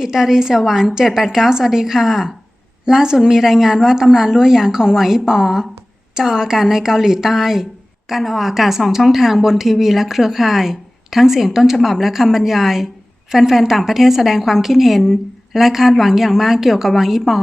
ทิตารีเสวาน789 สวัสดีค่ะ ล่าสุดมีรายงานว่าตำนานลั่วหยางของหวังอีป๋อจะออกอากาศในเกาหลีใต้ การออกอากาศสองช่องทางบนทีวีและเครือข่าย ทั้งเสียงต้นฉบับและคำบรรยาย แฟนๆ ต่างประเทศแสดงความคิดเห็น และคาดหวังอย่างมากเกี่ยวกับหวังอีป๋อ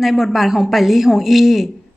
ในบทบาทของไปลี่ฮงอี้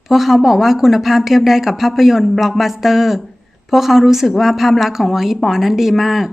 พวกเขาบอกว่าคุณภาพเทียบได้กับภาพยนตร์บล็อกบัสเตอร์ พวกเขารู้สึกว่าภาพลักษณ์ของหวังอีป๋อนั้นดีมาก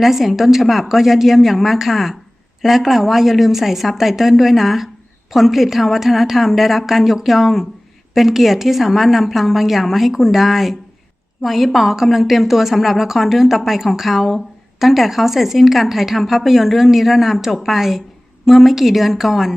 และเสียงต้นฉบับก็ยอดเยี่ยมอย่างมากค่ะ และกล่าวว่าอย่าลืมใส่ซับไตเติลด้วยนะ ผลผลิตทางวัฒนธรรมได้รับการยกย่อง เป็นเกียรติที่สามารถนำพลังบางอย่างมาให้คุณได้หวังอีป๋อกำลังเตรียมตัวสำหรับละครเรื่องต่อไปของเขา ตั้งแต่เขาเสร็จสิ้นการถ่ายทำภาพยนตร์เรื่องนิรนามจบไป เมื่อไม่กี่เดือนก่อน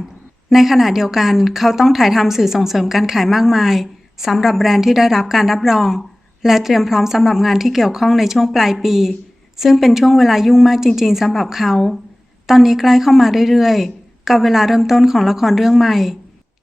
ในขณะเดียวกันเขาต้องถ่ายทำสื่อส่งเสริมการขายมากมายสำหรับแบรนด์ที่ได้รับการรับรอง และเตรียมพร้อมสำหรับงานที่เกี่ยวข้องในช่วงปลายปี ซึ่งเป็นช่วงเวลายุ่งมากจริง ๆสำหรับเขา ตอนนี้ใกล้เข้ามาเรื่อยๆ กับเวลาเริ่มต้นของละครเรื่องใหม่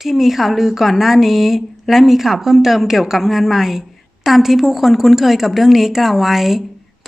ที่มีข่าวลือก่อนหน้านี้ และมีข่าวเพิ่มเติมเกี่ยวกับงานใหม่ ตามที่ผู้คนคุ้นเคยกับเรื่องนี้กล่าวไว้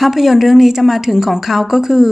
ภาพยนตร์เรื่องนี้จะมาถึงของเขาก็คือ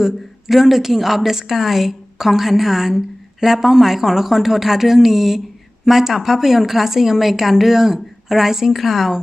เรื่อง The King of the Sky ของหันหานและเป้าหมายของละครโทรทัศน์เรื่องนี้ มาจากภาพยนตร์คลาสสิกอเมริกันเรื่อง Rising Cloud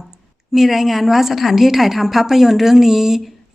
มีรายงานว่าสถานที่ถ่ายทำภาพยนตร์เรื่องนี้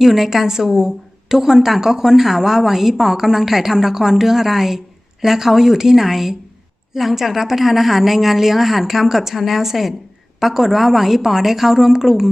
อยู่ในการซู ทุกคนต่างก็ค้นหาว่าหวังอี้ป๋อกำลังถ่ายทำละครเรื่องอะไร และเขาอยู่ที่ไหน หลังจากรับประทานอาหารในงานเลี้ยงอาหารค่ำกับชาแนลเสร็จ ปรากฏว่าหวังอี้ป๋อได้เข้าร่วมกลุ่ม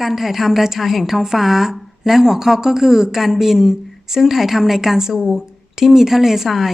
การถ่ายทำราชาแห่งท้องฟ้า และหัวข้อก็คือการบิน ซึ่งถ่ายทำในการซู ที่มีทะเลทราย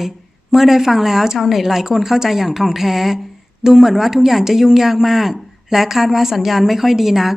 เมื่อได้ฟังแล้วชาวเน็ตหลายคนเข้าใจอย่างท่องแท้ ดูเหมือนว่าทุกอย่างจะยุ่งยากมาก และคาดว่าสัญญาณไม่ค่อยดีนัก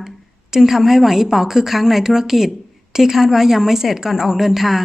จึงทำให้หวังอีป๋อคึกคักในธุรกิจ ที่คาดว่ายังไม่เสร็จก่อนออกเดินทาง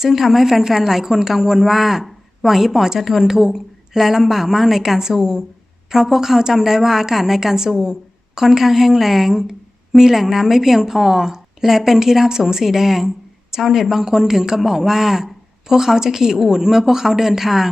ซึ่งทำให้แฟนๆ หลายคนกังวลว่า หวังอีป๋อจะทนทุกข์และลำบากมากในการซูเพราะพวกเขาจำได้ว่าอากาศในการซูค่อนข้างแห้งแล้ง มีแหล่งน้ำไม่เพียงพอ และเป็นที่ราบสูงสีแดง ชาวเน็ตบางคนถึงกับบอกว่า พวกเขาจะขี่อูฐเมื่อพวกเขาเดินทาง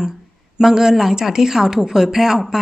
บังเอิญหลังจากที่ข่าวถูกเผยแพร่ออกไป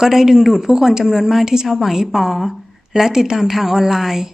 ก็ได้ดึงดูดผู้คนจำนวนมากที่ชอบหวังอีปอและติดตามทางออนไลน์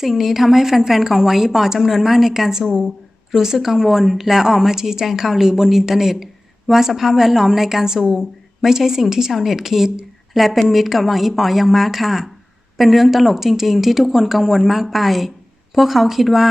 สิ่งนี้ทำให้แฟนๆ ของหวังอีปอจำนวนมากในการซูรู้สึกกังวล และออกมาชี้แจงข่าวลือบนอินเทอร์เน็ต ว่าสภาพแวดล้อมในการซูไม่ใช่สิ่งที่ชาวเน็ตคิด และเป็นมิตรกับวังอีปออย่างมากค่ะ เป็นเรื่องตลกจริง ๆ ที่ทุกคนกังวลมากไป พวกเขาคิดว่า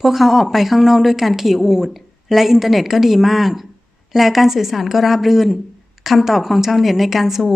พวกเขาออกไปข้างนอกด้วยการขี่อูฐและอินเทอร์เน็ตก็ดีมาก และการสื่อสารก็ราบรื่นคำตอบของชาวเน็ตในการซู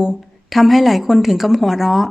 ทำให้หลายคนถึงกับหัวเราะ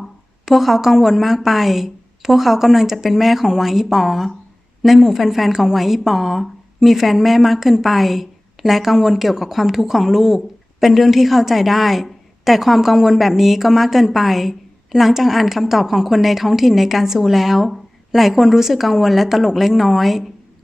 พวกเขากังวลมากไป วกเขากำลังจะเป็นแม่ของหวังอีปอ ในหมู่แฟนๆของหวังอีปอ มีแฟนแม่มากขึ้นไป และกังวลเกี่ยวกับความทุกข์ของลูก เป็นเรื่องที่เข้าใจได้ แต่ความกังวลแบบนี้ก็มากเกินไป หลังจากอ่านคำตอบของคนในท้องถิ่นในการซูแล้ว หลายคนรู้สึกกังวลและตลกเล็กน้อย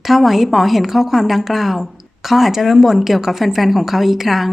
ถ้าหวังอีปอเห็นข้อความดังกล่าว เขาอาจจะเริ่มบ่นเกี่ยวกับแฟนๆของเขาอีกครั้ง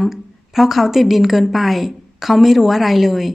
เพราะเขาติดดินเกินไป เขาไม่รู้อะไรเลย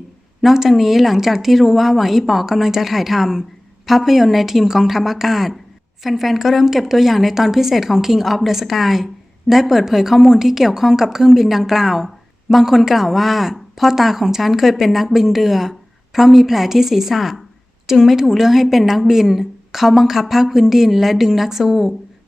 นอกจากนี้หลังจากที่รู้ว่าหวังอีปอกำลังจะถ่ายทำ ภาพยนตร์ในทีมกองทัพอากาศ แฟนๆ ก็เริ่มเก็บตัวอย่างในตอนพิเศษของ King of the Sky ได้เปิดเผยข้อมูลที่เกี่ยวข้องกับเครื่องบินดังกล่าว บางคนกล่าวว่า พ่อตาของฉันเคยเป็นนักบินเรือ เพราะมีแผลที่ศีรษะ จึงไม่ถูกเลือกให้เป็นนักบิน เขาบังคับภาคพื้นดินและดึงนักสู้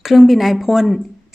เครื่องบินไอพ่น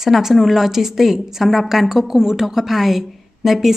สนับสนุนโลจิสติกสำหรับการควบคุมอุทกภัย ในปี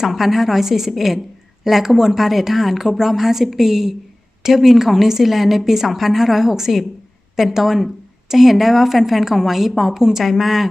2541 และขบวนพาเหรดทหารครบรอบ 50 ปี ที่ยวบินของนิวซีแลนด์ในปี 2560 เป็นต้น จะเห็นได้ว่าแฟนๆ ของหวังอีปอภูมิใจมาก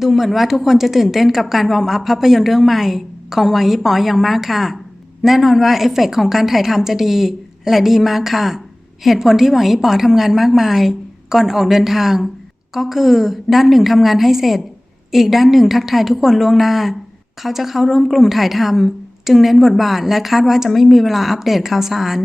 ดูเหมือนว่าทุกคนจะตื่นเต้นกับการวอร์มอัพภาพยนตร์เรื่องใหม่ ของหวังอีปออย่างมากค่ะ แน่นอนว่าเอฟเฟกต์ของการถ่ายทำจะดี และดีมากค่ะ เหตุผลที่หวังอีปอทำงานมากมาย ก่อนออกเดินทาง ก็คือด้านหนึ่งทำงานให้เสร็จ อีกด้านหนึ่งทักทายทุกคนล่วงหน้า เขาจะเข้าร่วมกลุ่มถ่ายทำจึงเน้นบทบาทและคาดว่าจะไม่มีเวลาอัปเดตข่าวสาร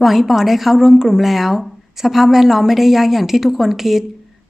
หวังอีปอได้เข้าร่วมกลุ่มแล้ว สภาพแวดล้อมไม่ได้ยากอย่างที่ทุกคนคิด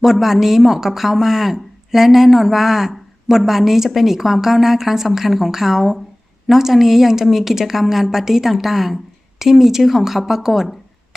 บทบาทนี้เหมาะกับเขามาก และแน่นอนว่า บทบาทนี้จะเป็นอีกความก้าวหน้าครั้งสำคัญของเขา นอกจากนี้ยังจะมีกิจกรรมงานปาร์ตี้ต่างๆ ที่มีชื่อของเขาปรากฏ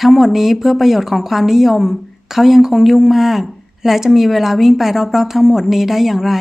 ทั้งหมดนี้เพื่อประโยชน์ของความนิยม เขายังคงยุ่งมาก และจะมีเวลาวิ่งไปรอบๆ ทั้งหมดนี้ได้อย่างไร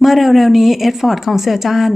เมื่อเร็วๆนี้เอ็ดฟอร์ดของเสือจ้าน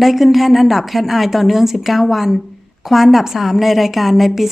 ได้ขึ้นแท่นอันดับแคทไอต่อเนื่อง 19 วัน คว้าอันดับ 3 ในรายการในปี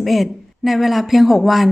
2021 ในเวลาเพียง 6 วัน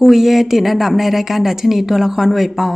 กุยเย่ติดอันดับในรายการดัชนีตัวละครเวยปอ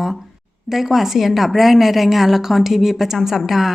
ได้กว่า4อันดับแรกในรายงานละครทีวีประจำสัปดาห์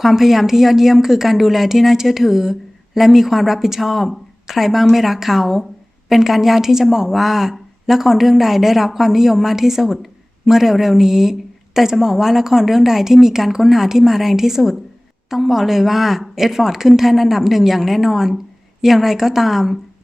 ความพยายามที่ยอดเยี่ยมคือการดูแลที่น่าเชื่อถือ และมีความรับผิดชอบ ใครบ้างไม่รักเขา เป็นการยากที่จะบอกว่า ละครเรื่องใดได้รับความนิยมมากที่สุด เมื่อเร็วๆนี้ แต่จะบอกว่าละครเรื่องใดที่มีการค้นหาที่มาแรงที่สุด ต้องบอกเลยว่าเอ็ดฟอร์ดขึ้นแท่นอันดับหนึ่งอย่างแน่นอน อย่างไรก็ตาม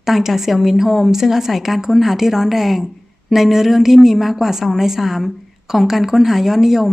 ต่างจากเสี่ยวมินโฮมซึ่งอาศัยการค้นหาที่ร้อนแรง ในเนื้อเรื่องที่มีมากกว่า 2 ใน 3 ของการค้นหายอดนิยม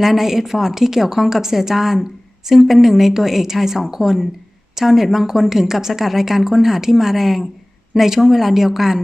และในเอ็ดฟอร์ดที่เกี่ยวข้องกับเสือจาน ซึ่งเป็นหนึ่งในตัวเอกชายสองคน ชาวเน็ตบางคนถึงกับสกัดรายการค้นหาที่มาแรง ในช่วงเวลาเดียวกัน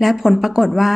และผลปรากฏว่า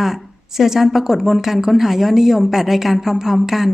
เสือจานปรากฏบนการค้นหายอดนิยม 8 รายการพร้อม ๆ กัน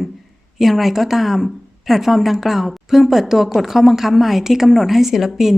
อย่างไรก็ตาม แพลตฟอร์มดังกล่าว เพิ่งเปิดตัวกฎข้อบังคับใหม่ที่กำหนดให้ศิลปิน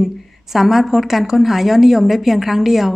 สามารถโพสต์การค้นหายอดนิยมได้เพียงครั้งเดียว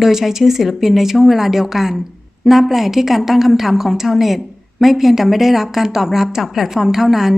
โดยใช้ชื่อศิลปินในช่วงเวลาเดียวกัน น่าแปลกที่การตั้งคำถามของชาวเน็ต ไม่เพียงแต่ไม่ได้รับการตอบรับจากแพลตฟอร์มเท่านั้น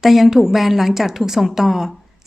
แต่ยังถูกแบนหลังจากถูกส่งต่อ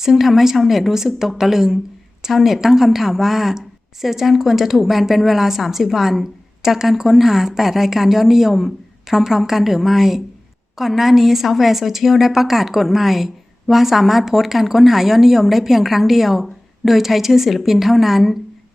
ซึ่งทำให้ชาวเน็ตรู้สึกตกตะลึง ชาวเน็ตตั้งคำถามว่าเซอร์จันควรจะถูกแบนเป็นเวลา 30 วัน จากการค้นหา 8 รายการยอดนิยม พร้อม ๆ กันหรือไม่ ก่อนหน้านี้ซอฟต์แวร์โซเชียลได้ประกาศกฎใหม่ ว่าสามารถโพสต์การค้นหายอดนิยมได้เพียงครั้งเดียว โดยใช้ชื่อศิลปินเท่านั้น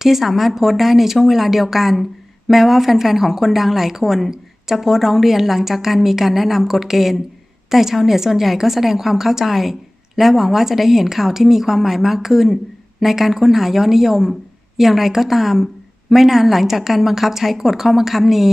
ที่สามารถโพสต์ได้ในช่วงเวลาเดียวกัน แม้ว่าแฟนๆของคนดังหลายคน จะโพสต์ร้องเรียนหลังจากการมีการแนะนำกฎเกณฑ์ แต่ชาวเน็ตส่วนใหญ่ก็แสดงความเข้าใจ และหวังว่าจะได้เห็นข่าวที่มีความหมายมากขึ้น ในการค้นหายอดนิยม อย่างไรก็ตาม ไม่นานหลังจากการบังคับใช้กฎข้อบังคับนี้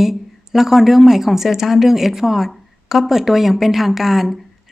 ละครเรื่องใหม่ของเซอร์จานเรื่องเอ็ดฟอร์ด ก็เปิดตัวอย่างเป็นทางการ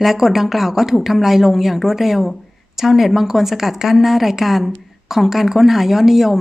และกฎดังกล่าวก็ถูกทำลายลงอย่างรวดเร็ว ชาวเน็ตบางคนสกัดกั้นหน้ารายการของการค้นหายอดนิยม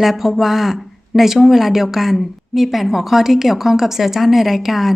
และพบว่าในช่วงเวลาเดียวกัน มีแปดหัวข้อที่เกี่ยวข้องกับเสือจ้านในรายการ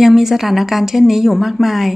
ยังมีสถานการณ์เช่นนี้อยู่มากมาย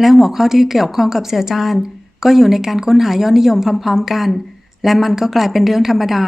และหัวข้อที่เกี่ยวข้องกับเสือจ้าน ก็อยู่ในการค้นหายอดนิยมพร้อม ๆ กัน และมันก็กลายเป็นเรื่องธรรมดา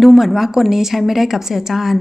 ดูเหมือนว่ากฎนี้ใช้ไม่ได้กับเสือจ้าน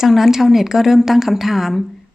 จากนั้นชาวเน็ตก็เริ่มตั้งคำถาม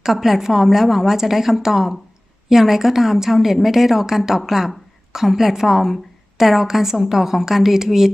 กับแพลตฟอร์ม และหวังว่าจะได้คำตอบ อย่างไรก็ตามชาวเน็ตไม่ได้รอการตอบกลับของแพลตฟอร์ม แต่รอการส่งต่อของการรีทวีต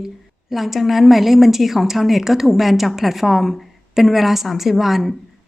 หลังจากนั้นหมายเลขบัญชีของชาวเน็ตก็ถูกแบนจากแพลตฟอร์ม เป็นเวลา 30 วัน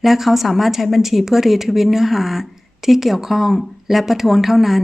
และเขาสามารถใช้บัญชีเพื่อรีทวิตเนื้อหา ที่เกี่ยวข้องและประท้วงเท่านั้น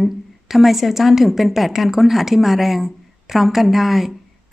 ทำไมเซลจ้านถึงเป็น 8 การค้นหาที่มาแรง พร้อมกันได้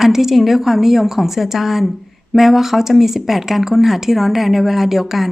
อันที่จริงด้วยความนิยมของเซลจ้าน แม้ว่าเขาจะมี 18 การค้นหาที่ร้อนแรงในเวลาเดียวกัน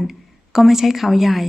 ก็ไม่ใช่ข่าวใหญ่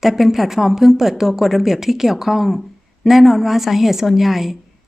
แต่เป็นแพลตฟอร์มเพิ่งเปิดตัวกฎระเบียบที่เกี่ยวข้อง แน่นอนว่าสาเหตุส่วนใหญ่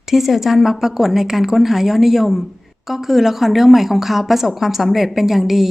ที่เซลจ้านมักปรากฏในการค้นหายอดนิยม ก็คือละครเรื่องใหม่ของเขาประสบความสำเร็จเป็นอย่างดี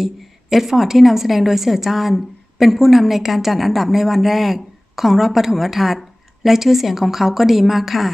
เอ็ดฟอร์ดที่นำแสดงโดยเสือจ้านเป็นผู้นำในการจัดอันดับในวันแรก ของรอบปฐมทัศน์ และชื่อเสียงของเขาก็ดีมากค่ะ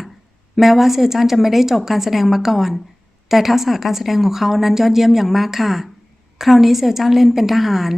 แม้ว่าเสือจ้านจะไม่ได้จบการแสดงมาก่อน แต่ทักษะการแสดงของเขานั้นยอดเยี่ยมอย่างมากค่ะ คราวนี้เสือจ้านเล่นเป็นทหาร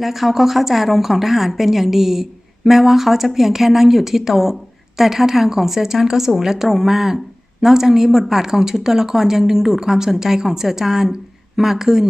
และเขาก็เข้าใจอารมณ์ของทหารเป็นอย่างดี แม้ว่าเขาจะเพียงแค่นั่งอยู่ที่โต๊ะ แต่ท่าทางของเสือจ้านก็สูงและตรงมาก นอกจากนี้บทบาทของชุดตัวละครยังดึงดูดความสนใจของเสือจ้าน มากขึ้น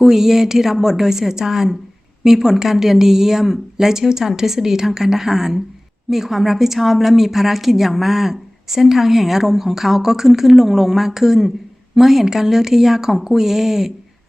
กุยเย่ที่รับบทโดยเสือจ้าน มีผลการเรียนดีเยี่ยม และเชี่ยวชาญทฤษฎีทางการทหาร มีความรับผิดชอบและมีภารกิจอย่างมาก เส้นทางแห่งอารมณ์ของเขาก็ขึ้นขึ้นลงลงมากขึ้น เมื่อเห็นการเลือกที่ยากของกุยเย่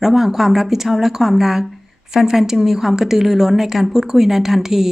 ระหว่างความรับผิดชอบและความรัก แฟนๆ จึงมีความกระตือรือร้นในการพูดคุยในทันที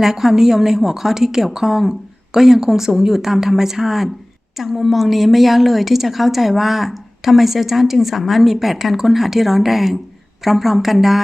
และความนิยมในหัวข้อที่เกี่ยวข้อง ก็ยังคงสูงอยู่ตามธรรมชาติ จากมุมมองนี้ไม่ยากเลยที่จะเข้าใจว่าทำไมเซลจ้านจึงสามารถมี 8 การค้นหาที่ร้อนแรง พร้อมๆ กันได้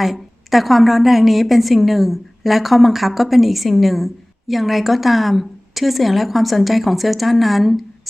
แต่ความร้อนแรงนี้เป็นสิ่งหนึ่ง และข้อบังคับก็เป็นอีกสิ่งหนึ่ง อย่างไรก็ตาม ชื่อเสียงและความสนใจของเซลจ้านนั้น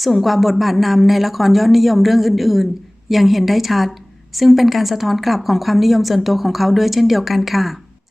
สูงกว่าบทบาทนำในละครยอดนิยมเรื่องอื่นๆ อย่างเห็นได้ชัด ซึ่งเป็นการสะท้อนกลับของความนิยมส่วนตัวของเขาด้วยเช่นเดียวกันค่ะ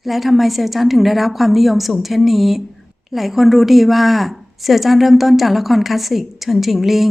และทำไมเซลจ้านถึงได้รับความนิยมสูงเช่นนี้ หลายคนรู้ดีว่าเซลจ้านเริ่มต้นจากละครคลาสสิกเฉินฉิงลิง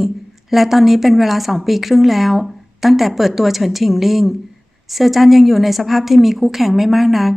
และตอนนี้เป็นเวลา 2 ปีครึ่งแล้ว ตั้งแต่เปิดตัวเฉินฉิงลิง เซอร์จันยังอยู่ในสภาพที่มีคู่แข่งไม่มากนัก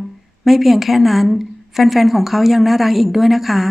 ไม่เพียงแค่นั้น แฟนๆของเขายังน่ารักอีกด้วยนะคะ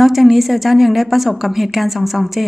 นอกจากนี้เซอร์จันยังได้ประสบกับเหตุการณ์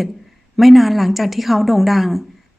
227 ไม่นานหลังจากที่เขาโด่งดัง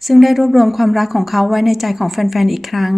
ซึ่งได้รวบรวมความรักของเขาไว้ในใจของแฟนๆอีกครั้ง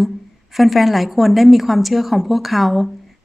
แฟนๆหลายคนได้มีความเชื่อของพวกเขา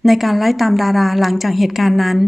ในการไล่ตามดาราหลังจากเหตุการณ์นั้น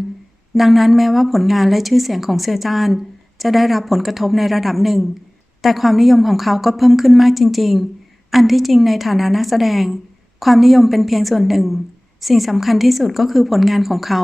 ดังนั้นแม้ว่าผลงานและชื่อเสียงของเซอร์จานจะได้รับผลกระทบในระดับหนึ่ง แต่ความนิยมของเขาก็เพิ่มขึ้นมากจริง ๆ อันที่จริงในฐานะนักแสดง ความนิยมเป็นเพียงส่วนหนึ่ง สิ่งสำคัญที่สุดก็คือผลงานของเขา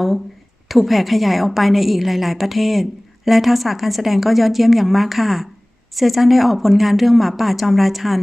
ถูกแผ่ขยายออกไปในอีกหลาย ๆ ประเทศ และทักษะการแสดงก็ยอดเยี่ยมอย่างมากค่ะ เสือจ้านได้ออกผลงานเรื่องหมาป่าจอมราชัน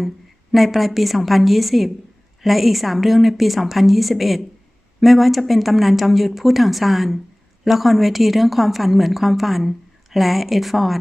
ในปลายปี 2020 และอีก 3 เรื่องในปี 2021 ไม่ว่าจะเป็นตำนานจอมยุทธผู้ถังซาน ละครเวทีเรื่องความฝันเหมือนความฝัน และเอ็ดฟอร์ด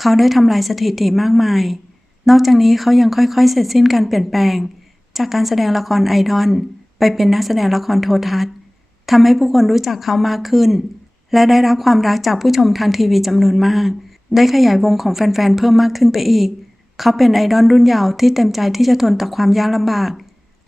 เขาได้ทำลายสถิติมากมาย นอกจากนี้เขายังค่อยๆ เสร็จสิ้นการเปลี่ยนแปลง จากการแสดงละครไอดอลไปเป็นนักแสดงละครโทรทัศน์ทำให้ผู้คนรู้จักเขามากขึ้น และได้รับความรักจากผู้ชมทางทีวีจำนวนมาก ได้ขยายวงของแฟนๆ เพิ่มมากขึ้นไปอีก เขาเป็นไอดอลรุ่นเยาว์ที่เต็มใจที่จะทนต่อความยากลำบาก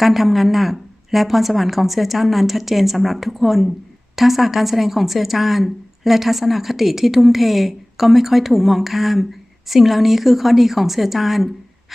การทำงานหนัก และพรสวรรค์ของเสือจ้านนั้นชัดเจนสำหรับทุกคน ทักษะการแสดงของเสือจ้าน และทัศนคติที่ทุ่มเทก็ไม่ค่อยถูกมองข้าม สิ่งเหล่านี้คือข้อดีของเสือจ้าน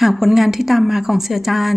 หากผลงานที่ตามมาของเสือจ้าน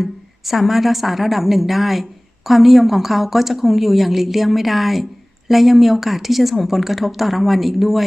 สามารถรักษาระดับหนึ่งได้ ความนิยมของเขาก็จะคงอยู่อย่างหลีกเลี่ยงไม่ได้ และยังมีโอกาสที่จะส่งผลกระทบต่อรางวัลอีกด้วย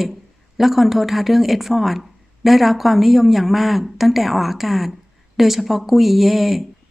ละครโทรทัศน์เรื่องเอ็ดฟอร์ดได้รับความนิยมอย่างมากตั้งแต่ออกอากาศ โดยเฉพาะกุยเย่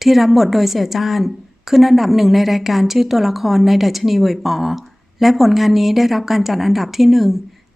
ที่รับบทโดยเสี่ยจ้านขึ้นอันดับหนึ่งในรายการชื่อตัวละครในดัชนีเวยปอ และผลงานนี้ได้รับการจัดอันดับที่หนึ่ง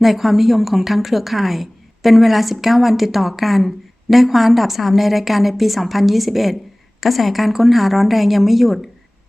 ในความนิยมของทั้งเครือข่าย เป็นเวลา 19 วันติดต่อกัน ได้คว้าอันดับ 3 ในรายการในปี 2021 กระแสการค้นหาร้อนแรงยังไม่หยุด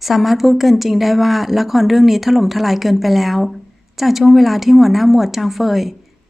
สามารถพูดเกินจริงได้ว่าละครเรื่องนี้ถล่มทลายเกินไปแล้ว จากช่วงเวลาที่หัวหน้าหมวดจางเฟย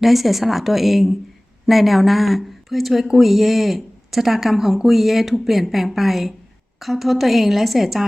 ได้เสียสละตัวเอง ในแนวหน้าเพื่อช่วยกุยเย่ชะตากรรมของกุยเย่ถูกเปลี่ยนแปลงไป เขาโทษตัวเองและเสียใจ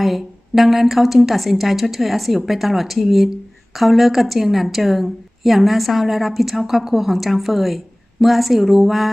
ดังนั้นเขาจึงตัดสินใจชดเชยอาสิวไปตลอดชีวิต เขาเลิกกับเจียงหนานเจิง อย่างน่าเศร้าและรับผิดชอบครอบครัวของจางเฟย เมื่ออาสิวรู้ว่า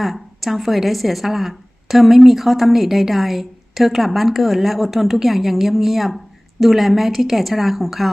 จางเฟยได้เสียสละ เธอไม่มีข้อตำหนิใด ๆ เธอกลับบ้านเกิดและอดทนทุกอย่างอย่างเงียบๆ ดูแลแม่ที่แก่ชราของเขา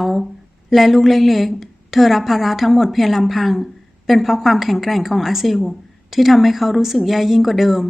และลูกเล็กๆ เธอรับภาระทั้งหมดเพียงลำพัง เป็นเพราะความแข็งแกร่งของอาซิวที่ทำให้เขารู้สึกแย่ยิ่งกว่าเดิม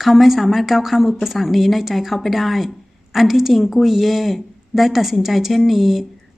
เขาไม่สามารถก้าวข้ามอุปสรรคนี้ในใจเขาไปได้ อันที่จริงกุยเย่ได้ตัดสินใจเช่นนี้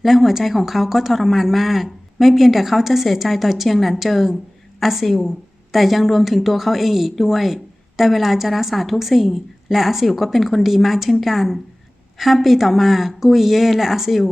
และหัวใจของเขาก็ทรมานมาก ไม่เพียงแต่เขาจะเสียใจต่อเจียงหนันเจิง อาซิวแต่ยังรวมถึงตัวเขาเองอีกด้วย แต่เวลาจะรักษาทุกสิ่ง และอาซิวก็เป็นคนดีมากเช่นกันห้าปีต่อมากุยเย่และอาซิว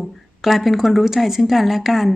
กลายเป็นคนรู้ใจซึ่งกันและกัน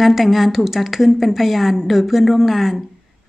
งานแต่งงานถูกจัดขึ้นเป็นพยานโดยเพื่อนร่วมงาน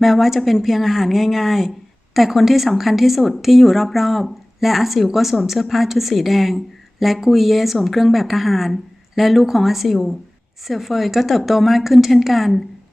แม้ว่าจะเป็นเพียงอาหารง่าย ๆ แต่คนที่สำคัญที่สุดที่อยู่รอบๆ และอาซิวก็สวมเสื้อผ้าชุดสีแดง และกุยเย่สวมเครื่องแบบทหาร และลูกของอาซิว เสือเฟยก็เติบโตมากขึ้นเช่นกัน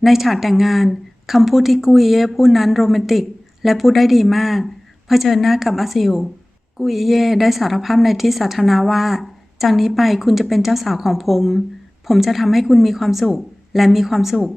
ในฉากแต่งงานคำพูดที่กุยเย่พูดนั้นโรแมนติก และพูดได้ดีมากเผชิญหน้ากับอาซิว กุยเย่ได้สารภาพในที่สาธารณะว่า จากนี้ไปคุณจะเป็นเจ้าสาวของผม ผมจะทำให้คุณมีความสุข และมีความสุข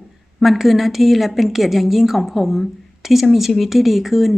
มันคือหน้าที่และเป็นเกียรติอย่างยิ่งของผม ที่จะมีชีวิตที่ดีขึ้น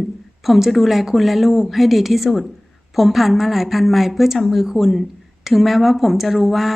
ผมจะดูแลคุณและลูกให้ดีที่สุด ผมผ่านมาหลายพันไมล์เพื่อจับมือคุณ ถึงแม้ว่าผมจะรู้ว่า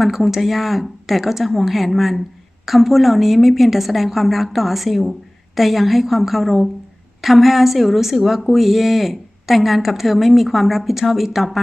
มันคงจะยาก แต่ก็จะห่วงแหนมันคำพูดเหล่านี้ไม่เพียงแต่แสดงความรักต่ออาซิวแต่ยังให้ความเคารพทำให้อาซิวรู้สึกว่ากุยเย่แต่งงานกับเธอไม่มีความรับผิดชอบอีกต่อไป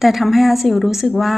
แต่ทำให้อาซิวรู้สึกว่า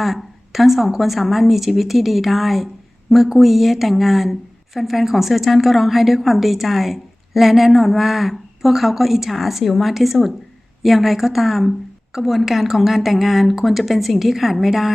ทั้งสองคนสามารถมีชีวิตที่ดีได้ เมื่อกุยเย่แต่งงาน แฟนๆ ของเซอร์จันก็ร้องไห้ด้วยความดีใจ และแน่นอนว่า พวกเขาก็อิจฉาอสิวมากที่สุด อย่างไรก็ตาม กระบวนการของงานแต่งงานควรจะเป็นสิ่งที่ขาดไม่ได้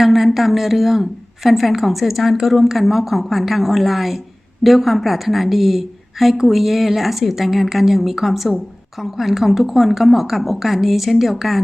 ดังนั้นตามเนื้อเรื่อง แฟนๆ ของเซอร์จันก็ร่วมกันมอบของขวัญทางออนไลน์ ด้วยความปรารถนาดี ให้กุยเย่และอาซิวแต่งงานกันอย่างมีความสุข ของขวัญของทุกคนก็เหมาะกับโอกาสนี้เช่นเดียวกัน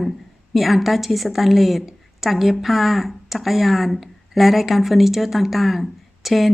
มีอ่านต้าชีสแตนเลสจากเย็บผ้า จักรยาน และรายการเฟอร์นิเจอร์ต่างๆ เช่น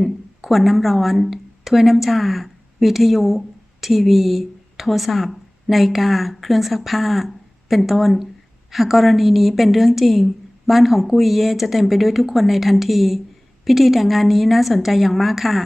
ขวดน้ำร้อน ถ้วยน้ำชา วิทยุ ทีวี โทรศัพท์ นาฬิกา เครื่องซักผ้า เป็นต้น หากกรณีนี้เป็นเรื่องจริง บ้านของกุยเย่จะเต็มไปด้วยทุกคนในทันที พิธีแต่งงานนี้น่าสนใจอย่างมากค่ะ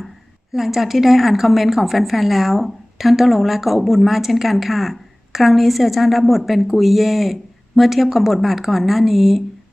หลังจากที่ได้อ่านคอมเมนต์ของแฟนๆแล้ว ทั้งตลกและก็อบอุ่นมากเช่นกันค่ะ ครั้งนี้เสือจ้านรับบทเป็นกุยเย่เมื่อเทียบกับบทบาทก่อนหน้านี้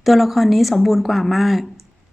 ตัวละครนี้สมบูรณ์กว่ามาก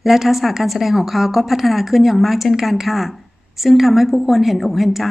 และทักษะการแสดงของเขาก็พัฒนาขึ้นอย่างมากเช่นกันค่ะ ซึ่งทำให้ผู้คนเห็นอกเห็นใจ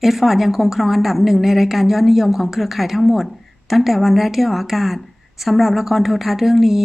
เอ็ดฟอร์ดยังคงครองอันดับหนึ่งในรายการยอดนิยมของเครือข่ายทั้งหมด ตั้งแต่วันแรกที่ออกอากาศสำหรับละครโทรทัศน์เรื่องนี้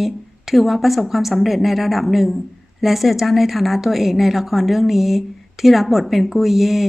ถือว่าประสบความสำเร็จในระดับหนึ่ง และเสือจ้าในฐานะตัวเอกในละครเรื่องนี้ ที่รับบทเป็นกุยเย่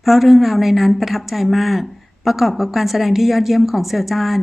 เพราะเรื่องราวในนั้นประทับใจมาก ประกอบกับการแสดงที่ยอดเยี่ยมของเสือจ้าน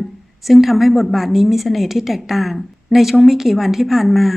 ซึ่งทำให้บทบาทนี้มีเสน่ห์ที่แตกต่าง ในช่วงไม่กี่วันที่ผ่านมา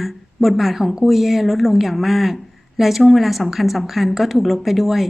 บทบาทของกุยเย่ลดลงอย่างมาก และช่วงเวลาสำคัญสำคัญก็ถูกลบไปด้วย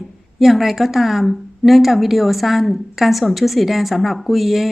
อย่างไรก็ตาม เนื่องจากวิดีโอสั้น การสวมชุดสีแดงสำหรับกุยเย่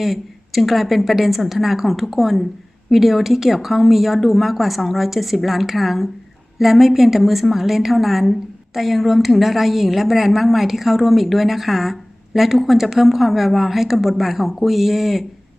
จึงกลายเป็นประเด็นสนทนาของทุกคน วิดีโอที่เกี่ยวข้องมียอดดูมากกว่า 270 ล้านครั้ง และไม่เพียงแต่มือสมัครเล่นเท่านั้น แต่ยังรวมถึงดาราหญิงและแบรนด์มากมายที่เข้าร่วมอีกด้วยนะคะ และทุกคนจะเพิ่มความแวววาวให้กับบทบาทของกุยเย่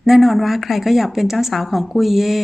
แน่นอนว่าใครก็อยากเป็นเจ้าสาวของกุยเย่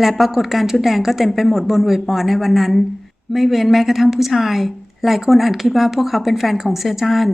และปรากฏการชุดแดงก็เต็มไปหมดบนเวปอในวันนั้น ไม่เว้นแม้กระทั่งผู้ชาย หลายคนอาจคิดว่าพวกเขาเป็นแฟนของเซอร์จาน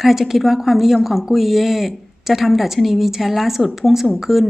ใครจะคิดว่าความนิยมของกุยเย่จะทำดัชนีวีแชทล่าสุดพุ่งสูงขึ้น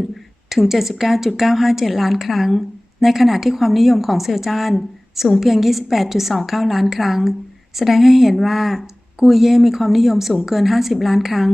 ถึง 79.957 ล้านครั้ง ในขณะที่ความนิยมของเซอร์จานสูงเพียง 28.29 ล้านครั้ง แสดงให้เห็นว่ากุยเย่มีความนิยมสูงเกิน 50 ล้านครั้ง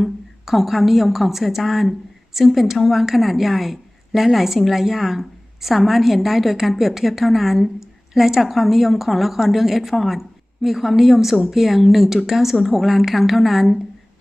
ของความนิยมของเซอร์จานซึ่งเป็นช่องว่างขนาดใหญ่ และหลายสิ่งหลายอย่าง สามารถเห็นได้โดยการเปรียบเทียบเท่านั้น และจากความนิยมของละครเรื่องเอ็ดฟอร์ดมีความนิยมสูงเพียง 1.906 ล้านครั้งเท่านั้น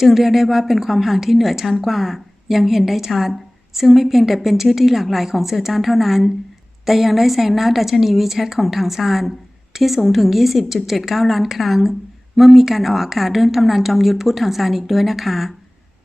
จึงเรียกได้ว่าเป็นความห่างที่เหนือชั้นกว่า ยังเห็นได้ชัด ซึ่งไม่เพียงแต่เป็นชื่อที่หลากหลายของเซอร์จานเท่านั้น แต่ยังได้แซงหน้าดัชนีวีแชทของทางซานที่สูงถึง 20.79 ล้านครั้ง เมื่อมีการออกอากาศเรื่องตำนานจอมยุทธพูดทางซานอีกด้วยนะคะ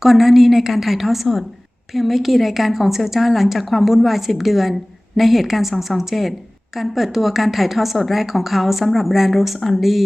ก่อนหน้านี้ในการถ่ายทอดสด เพียงไม่กี่รายการของเซอร์จ้าหลังจากความวุ่นวาย 10 เดือน ในเหตุการณ์ 227 การเปิดตัวการถ่ายทอดสดแรกของเขาสำหรับแบรนด์ Rose Only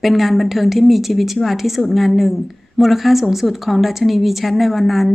เป็นงานบันเทิงที่มีชีวิตชีวาที่สุดงานหนึ่ง มูลค่าสูงสุดของดัชนีวีแชทในวันนั้น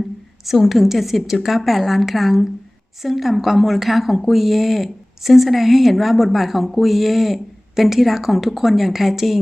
สูงถึง 70.98 ล้านครั้ง ซึ่งต่ำกว่ามูลค่าของกุยเย่ ซึ่งแสดงให้เห็นว่าบทบาทของกุยเย่ เป็นที่รักของทุกคนอย่างแท้จริง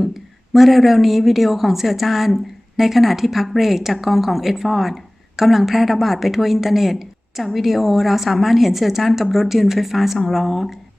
เมื่อเร็วๆนี้วิดีโอของเสือจานในขณะที่พักเบรกจากกองของเอ็ดฟอร์ดกำลังแพร่ระบาดไปทั่วอินเทอร์เน็ต จากวิดีโอเราสามารถเห็นเสือจ้านกับรถยืนไฟฟ้าสองล้อ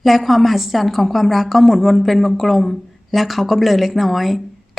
และความมหัศจรรย์ของความรักก็หมุนวนเป็นวงกลม และเขาก็เบลอเล็กน้อย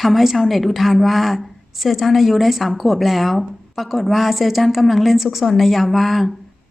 ทำให้ชาวเน็ตอุทานว่า เสือจ้านอายุได้สามขวบแล้ว ปรากฏว่าเสือจ้านกำลังเล่นซุกซนในยามว่าง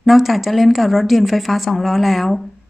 นอกจากจะเล่นกับรถยนต์ไฟฟ้าสองล้อแล้ว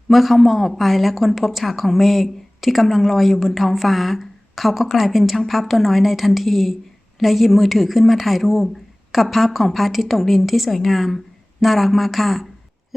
เมื่อเขามองออกไปและค้นพบฉากของเมฆที่กำลังลอยอยู่บนท้องฟ้า เขาก็กลายเป็นช่างภาพตัวน้อยในทันที และหยิบมือถือขึ้นมาถ่ายรูป กับภาพของพระอาทิตย์ตกดินที่สวยงาม น่ารักมากค่ะ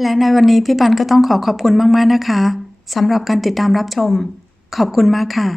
และในวันนี้พี่ปันก็ต้องขอขอบคุณมากๆนะคะสำหรับการติดตามรับชม ขอบคุณมากค่ะ